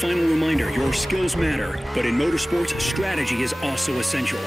final reminder, your skills matter, but in motorsports, strategy is also essential.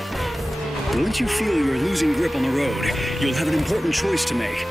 Once you feel you're losing grip on the road, you'll have an important choice to make.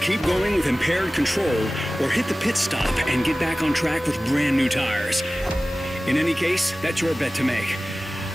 Keep going with impaired control, or hit the pit stop and get back on track with brand new tires. In any case, that's your bet to make.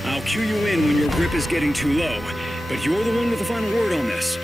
I'll cue you in when your grip is getting too low, but you're the one with the final word on this.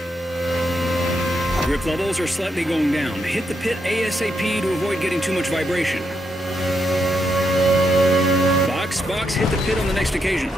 Grip levels are slightly going down. Hit the pit ASAP to avoid getting too much vibration. Box, hit the pit on the next occasion. Your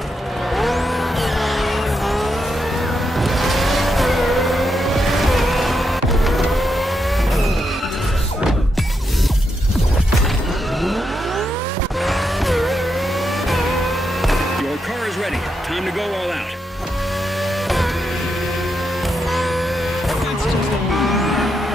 car is ready. Time to go all out.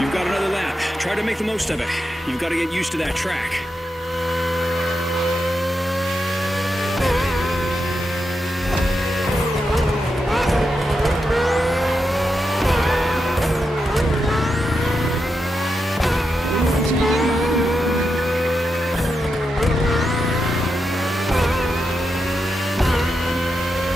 You've got another lap. Try to make the most of it. You've got to get used to that track.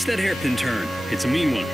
Watch that hairpin turn. It's a mean one.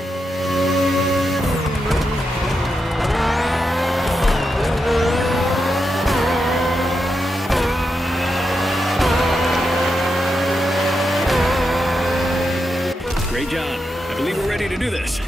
Great job. I believe we're ready to do this.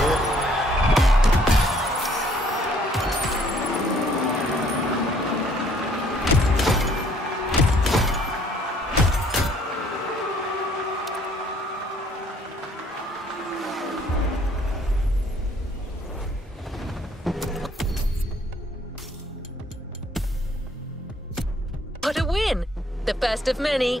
What a win! The first of many.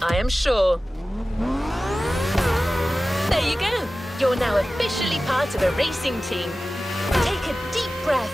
I am sure. Part of a racing team. Take a deep breath.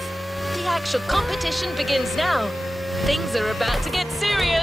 The actual competition begins now. Things are about to get serious.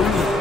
Ooh.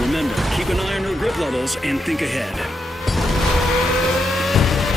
Remember, keep an eye on your grip levels and think ahead.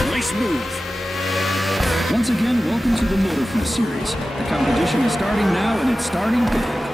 Nice move. Once again, welcome to the Motorfest Series. The competition is starting now, and it's starting big.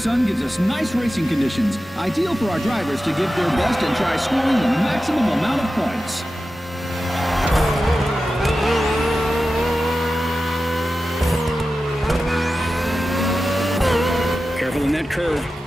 Sun gives us nice racing conditions, ideal for our drivers to give their best and try scoring the maximum amount of points. Careful in that curve.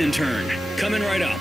Mean turn. Coming right up.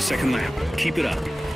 Second lap. Keep it up.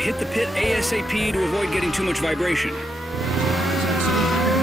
Hit the pit ASAP to avoid getting too much vibration.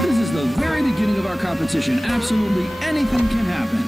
This is the very beginning of our competition. Absolutely anything can happen.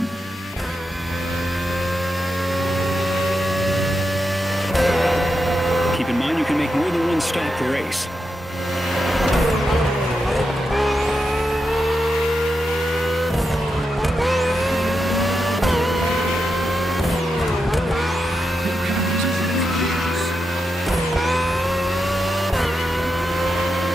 Keep in mind you can make more than one stop per race.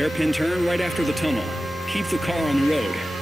Hairpin turn right after the tunnel. Keep the car on the road.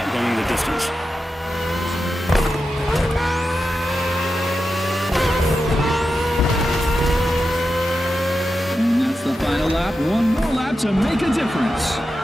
About going the distance. And that's the final lap. One more lap to make a difference.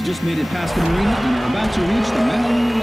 Drivers just made it past the marina and are about to reach the Menaloo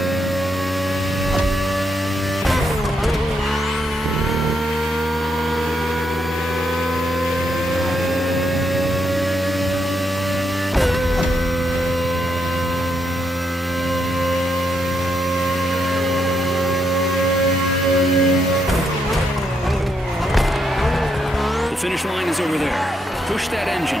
over there. Push that engine.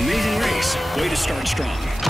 Amazing race. Way to start strong.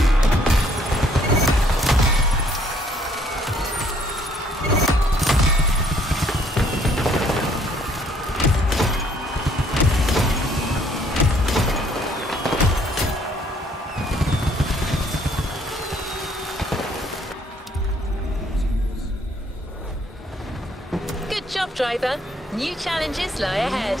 Driver, new challenges lie ahead.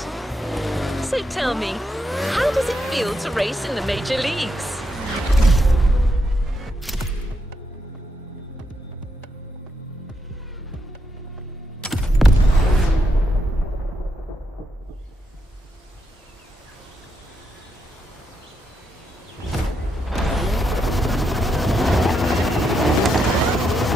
So tell me, how does it feel to race in the major leagues?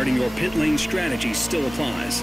Regarding your pit lane strategy still applies.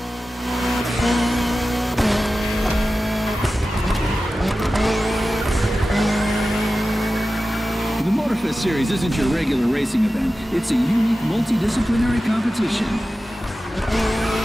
The Motorfest Series isn't your regular racing event. It's a unique multidisciplinary competition.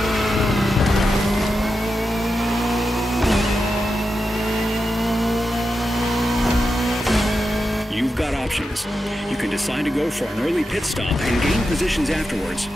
Options. You can decide to go for an early pit stop and gain positions afterwards,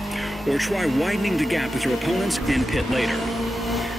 or try widening the gap with your opponents and pit later.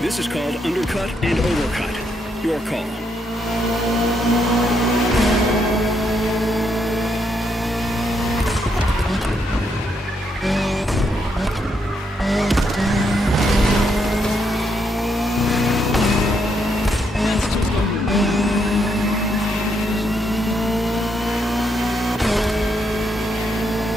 This is called undercut and overcut. Your call.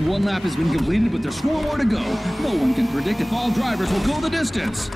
One lap has been completed, but there's four more to go. No one can predict if all drivers will go the distance.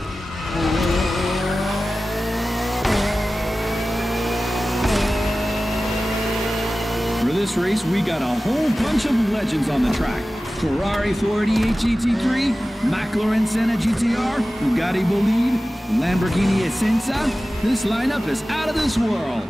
For this race, we got a whole bunch of legends on the track. Ferrari 488 GT3, McLaren Senna GTR, Bugatti Bolide, Lamborghini Essenza. This lineup is out of this world.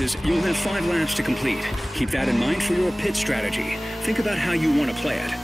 Races, you'll have five laps to complete. Keep that in mind for your pit strategy. Think about how you want to play it.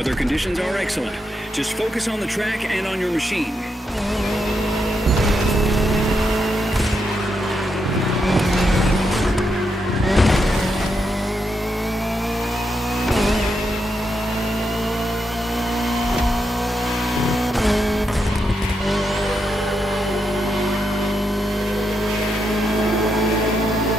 Weather conditions are excellent. Just focus on the track and on your machine.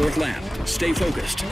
Fourth lap. Stay focused.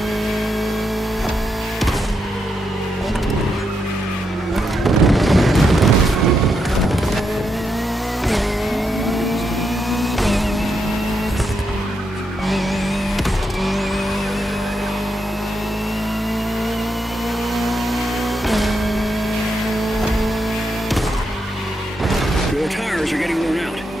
Your tires are getting worn out.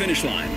Finish line.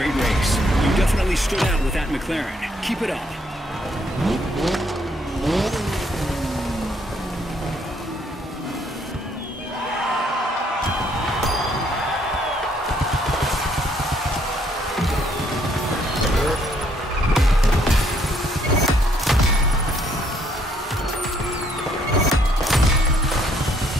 Great race. You definitely stood out with that McLaren. Keep it up.